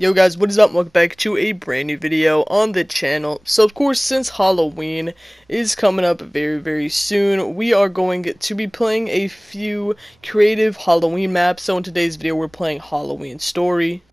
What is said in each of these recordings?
Yo guys, what is up? Welcome back to a brand new video on the channel. So of course, since Halloween is coming up very, very soon, we are going to be playing a few creative Halloween maps. So in today's video, we're playing Halloween Story.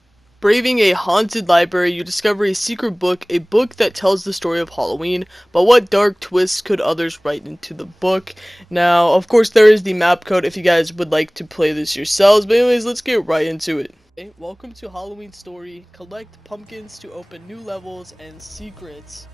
Braving a haunted library, you discover a secret book, a book that tells the story of Halloween, but what dark twists could others write into the book? Now, of course, there is the map code if you guys would like to play this yourselves, but anyways, let's get right into it. Hey, welcome to Halloween Story. Collect pumpkins to open new levels and secrets.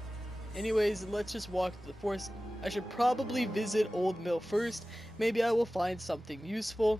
Anyways, let's just walk the forest. I should probably visit Old Mill first. Maybe I will find something useful.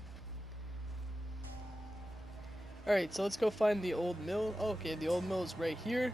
Alright, so let's go find the Old Mill. Oh, okay, the Old Mill is right here.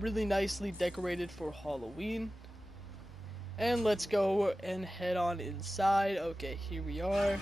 Really nicely decorated for Halloween. And let's go and head on inside. Okay, here we are.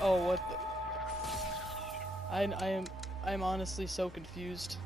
Oh, what the... I, I am I am honestly so confused.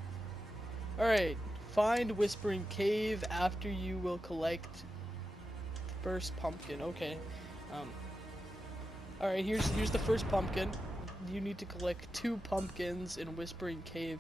Alright, find Whispering Cave after you will collect the first pumpkin. Okay. Um, Alright, here's here's the first pumpkin. You need to collect two pumpkins in Whispering Cave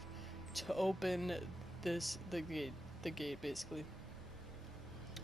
to open this the gate the gate basically.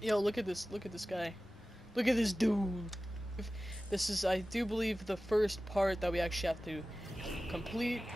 Yo, look at this look at this guy. Look at this dude. This is I do believe the first part that we actually have to complete.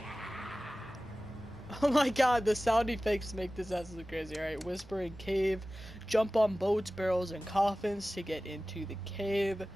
Oh my god, the sound effects make this absolutely crazy. Alright, Whispering Cave. Jump on boats, barrels, and coffins to get into the cave.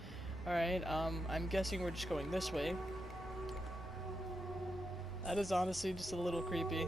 Alright, um, I'm guessing we're just going this way. That is honestly just a little creepy.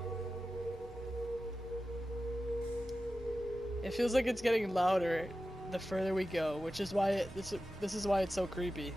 It feels like it's getting louder the further we go, which is why it, this this is why it's so creepy.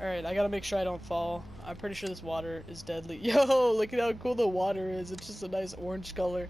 Alright, I gotta make sure I don't fall. I'm pretty sure this water is deadly. Yo, look at how cool the water is. It's just a nice orange color.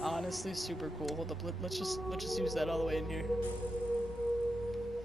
Honestly, super cool. Hold up, let, us just let's just use that all the way in here.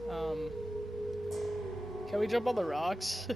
Um, can we jump on the rocks?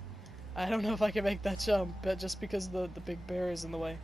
I don't know if I can make that jump, but just because the the big bear is in the way.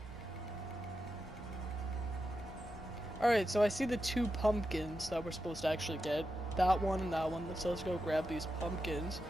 Alright, so I see the two pumpkins that we're supposed to actually get. That one and that one. So let's go grab these pumpkins.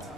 Um,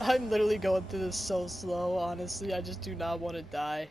I'm literally going through this so slow, honestly. I just do not want to die.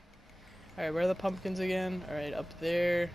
Alright, where are the pumpkins again? Alright, up there.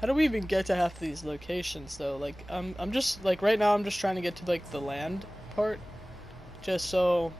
How do we even get to half of these locations, though? Like, I'm, I'm just, like, right now I'm just trying to get to, like, the land part just so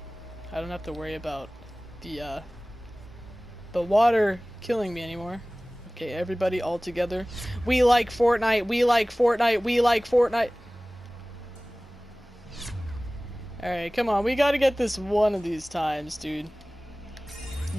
I don't have to worry about the uh, the water killing me anymore. Okay, everybody all together. We like Fortnite. We like Fortnite. We like Fortnite. Alright, come on. We gotta get this one of these times, dude.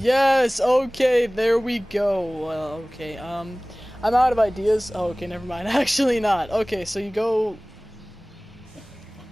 Yes, okay, there we go. Well, okay, um, I'm out of ideas. Oh, okay, never mind. Actually not. Okay, so you go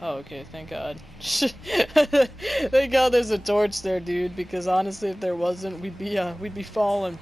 Oh, okay, thank God. thank God there's a torch there, dude, because honestly, if there wasn't, we'd be, uh, we'd be falling.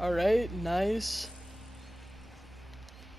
Alright, nice.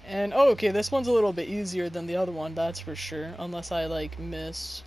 And, oh, okay, this one's a little bit easier than the other one, that's for sure, unless I, like, miss.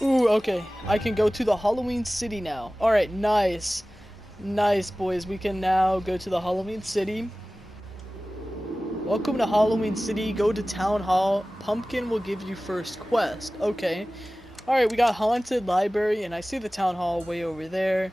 Ooh, okay, I can go to the Halloween City now. Alright, nice. Nice, boys, we can now go to the Halloween City. Welcome to Halloween City. Go to Town Hall. Pumpkin will give you first quest. Okay. Alright, we got Haunted Library, and I see the Town Hall way over there.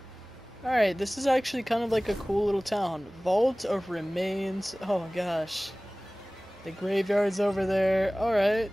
Alright, this is actually kind of like a cool little town. Vault of Remains. Oh gosh. The graveyard's over there. Alright.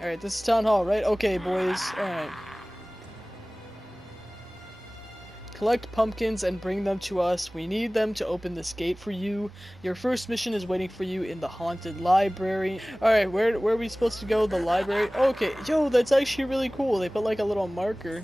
Alright, this is Town Hall, right? Okay, boys. Alright. Collect pumpkins and bring them to us. We need them to open this gate for you. Your first mission is waiting for you in the haunted library. Alright, where, where are we supposed to go? The library? Okay, yo, that's actually really cool. They put like a little marker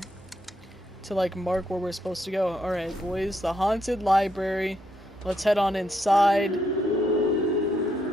to like mark where we're supposed to go. Alright, boys, the haunted library. Let's head on inside.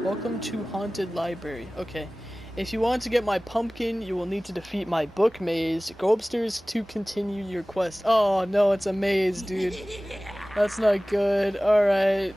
Welcome to Haunted Library. Okay. If you want to get my pumpkin, you will need to defeat my book maze. Go upstairs to continue your quest. Oh, no, it's a maze, dude. That's not good. Alright.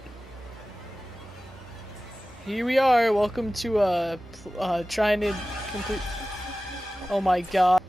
Here we are. Welcome to, uh, uh, trying to complete... Oh my god.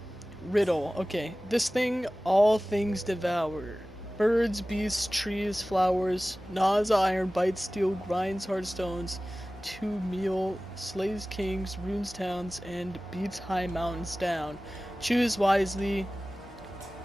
Riddle. Okay. This thing, all things devour. Birds, beasts, trees, flowers. Gnaws iron, bites steel, grinds hard stones. To meal, slays kings, ruins towns, and beats high mountains down. Choose wisely.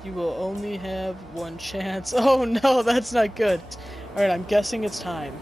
You will only have one chance. Oh no, that's not good. Alright, I'm guessing it's time.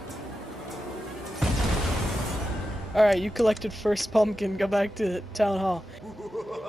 Alright, you collected first pumpkin. Go back to town hall.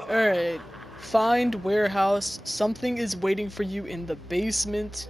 Alright. Find warehouse. Something is waiting for you in the basement.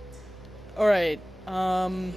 Alright. Um.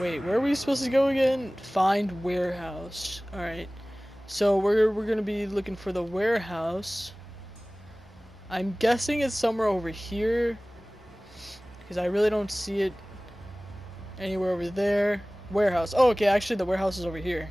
Wait, where are we supposed to go again? Find warehouse. Alright. So we're, we're gonna be looking for the warehouse. I'm guessing it's somewhere over here. Because I really don't see it anywhere over there. Warehouse. Oh, okay, actually the warehouse is over here.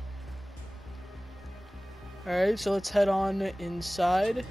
Alright, so let's head on inside.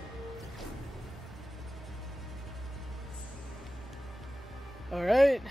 Alright.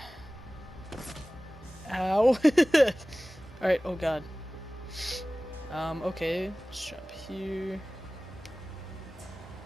Ow. Alright, oh god. Um, okay. Let's jump here.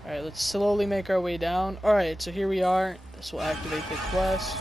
Alright, let's slowly make our way down. Alright, so here we are. This will activate the quest.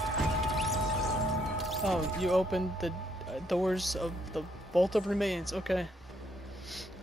Oh, you opened the doors of the Vault of Remains. Okay.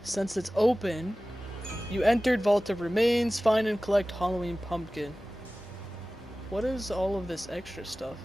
Since it's open, you entered Vault of Remains, find and collect Halloween Pumpkin. What is all of this extra stuff?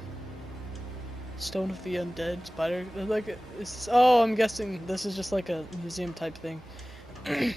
Stone of the Undead, Spider, like, it's, oh, I'm guessing this is just like a museum type thing. Alright,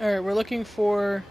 we're looking for,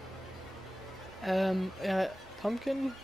um, uh, pumpkin?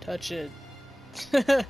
Touch it.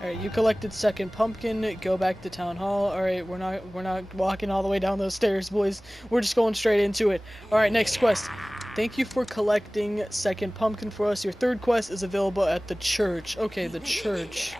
Alright, you collected second pumpkin, go back to town hall. Alright, we're not we're not walking all the way down those stairs, boys. We're just going straight into it. Alright, next quest. Thank you for collecting second pumpkin for us. Your third quest is available at the church. Okay, the church.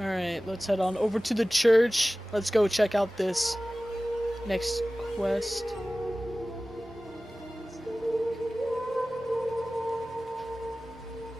Alright, let's head on over to the church. Let's go check out this next quest.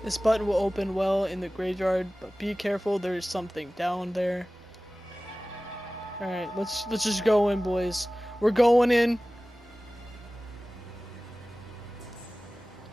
This button will open well in the graveyard, but be careful, there's something down there. Alright, let's let's just go in, boys. We're going in.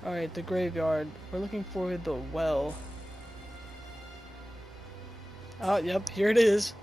Alright, the graveyard. We're looking for the well. Oh, yep, here it is.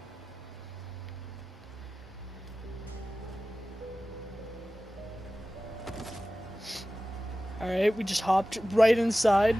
Alright, we just hopped right inside.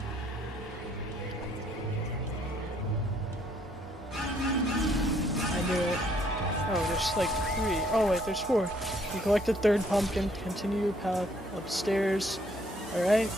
I do Oh, there's like three. Oh wait, there's four. You collect the third pumpkin, continue your path upstairs. Alright.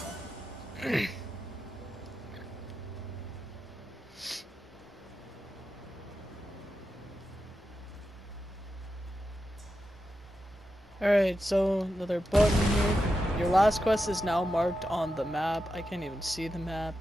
Alright, so another button here. Your last quest is now marked on the map. I can't even see the map.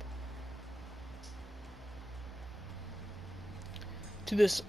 To this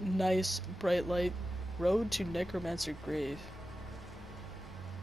nice bright light road to Necromancer Grave.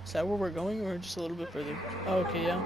Is that where we're going or just a little bit further? Oh, okay, yeah.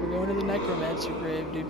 We're going to the Necromancer Grave, dude.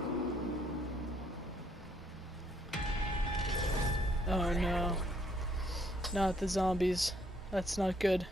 Oh no. Not the zombies. That's not good.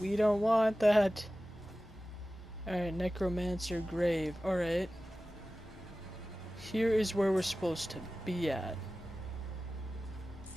We don't want that. Alright, Necromancer Grave. Alright. Here is where we're supposed to be at.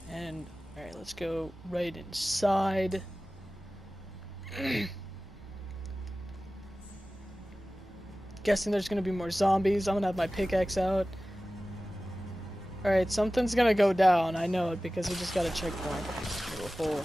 And, alright, let's go right inside. Guessing there's gonna be more zombies. I'm gonna have my pickaxe out. Alright, something's gonna go down. I know it because we just got a checkpoint. Little hole.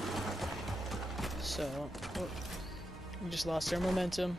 So, oh, we just lost our momentum.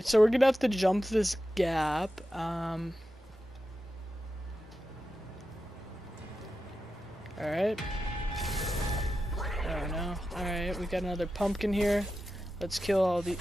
Alright, so we're gonna have to jump this gap. Um, Alright. Oh no. Alright, we got another pumpkin here. Let's kill all the...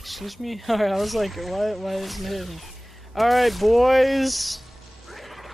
Excuse me? Alright, I was like, why, why isn't it? Alright, boys!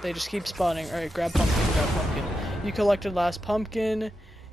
They just keep spawning. Alright, grab pumpkin, grab pumpkin. You collected last pumpkin.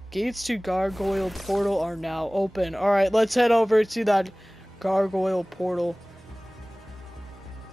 Gates to Gargoyle Portal are now open. Alright, let's head over to that gargoyle portal.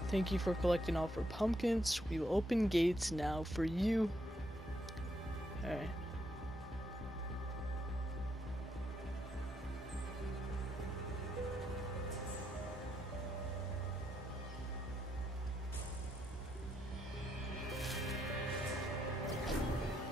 Thank you four collecting all for pumpkins. We will open gates now for you. Alright.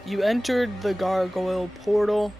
You entered the gargoyle portal.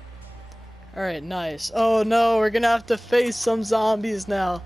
Alright, nice. Oh no, we're gonna have to face some zombies now.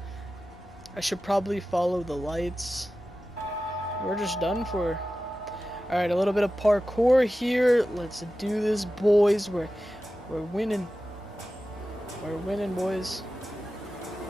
I should probably follow the lights. We're just done for. Alright, a little bit of parkour here. Let's do this, boys. We're we're winning. We're winning, boys.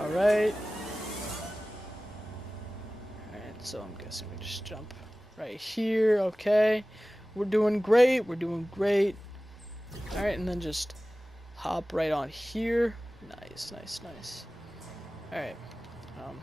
Alright. Alright, so I'm guessing we just jump right here, okay. We're doing great. We're doing great. Alright, and then just hop right on here. Nice, nice, nice. Alright. Um,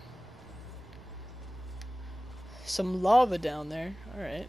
some lava down there. Alright.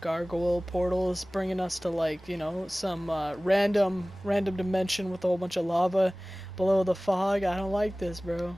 Gargoyle portals bringing us to like, you know, some uh, random random dimension with a whole bunch of lava below the fog. I don't like this, bro.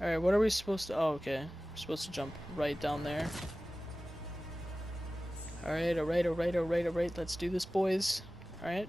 Alright, what are we supposed to... Oh, okay. We're supposed to jump right down there. Alright, alright, alright, alright, alright. Let's do this, boys. Alright.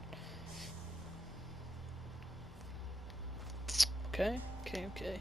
Okay, okay, okay.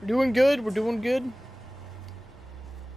We're doing good, we're doing good.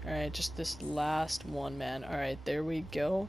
Alright, just this last one, man. Alright, there we go.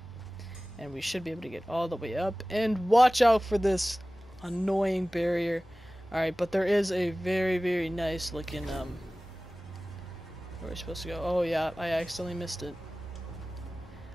And we should be able to get all the way up. And watch out for this annoying barrier. Alright, but there is a very, very nice looking, um, where are we supposed to go? Oh yeah, I accidentally missed it.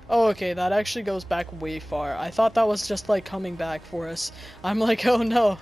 Oh, okay, that actually goes back way far. I thought that was just like coming back for us. I'm like, oh no.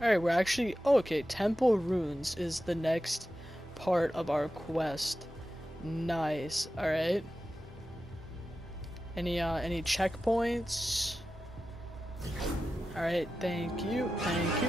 Alright, we're actually, oh okay, Temple Runes is the next part of our quest. Nice, alright. Any, uh, any checkpoints? Alright, thank you, thank you.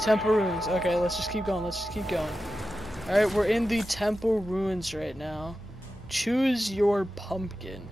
Temple Runes, Okay, let's just keep going. Let's just keep going. Alright, we're in the Temple Ruins right now. Choose your pumpkin.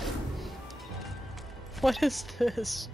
What is this?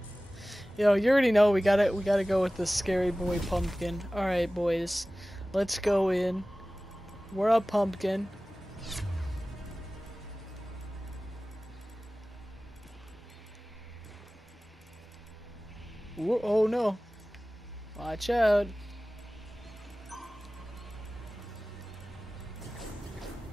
Yo, you already know we gotta we gotta go with the scary boy pumpkin. Alright boys. Let's go in. We're a pumpkin. Oh no. Watch out.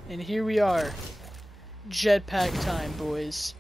And here we are. Jetpack time, boys.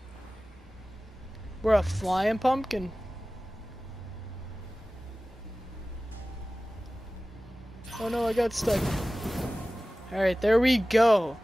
We're a flying pumpkin. Oh no, I got stuck. Alright, there we go.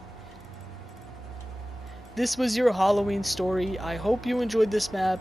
This was your Halloween story. I hope you enjoyed this map.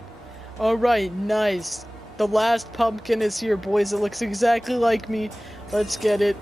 Alright, nice. The last pumpkin is here, boys. It looks exactly like me. Let's get it.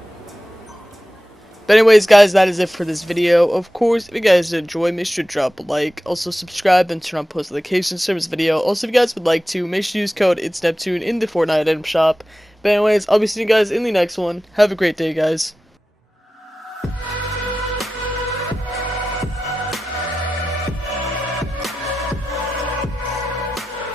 But anyways, guys, that is it for this video. Of course, if you guys enjoy, make sure to drop a like. Also, subscribe and turn on post notifications for this video. Also, if you guys would like to, make sure to use code ITZNEPTUNE in the Fortnite item shop. But anyways, I'll be seeing you guys in the next one. Have a great day, guys.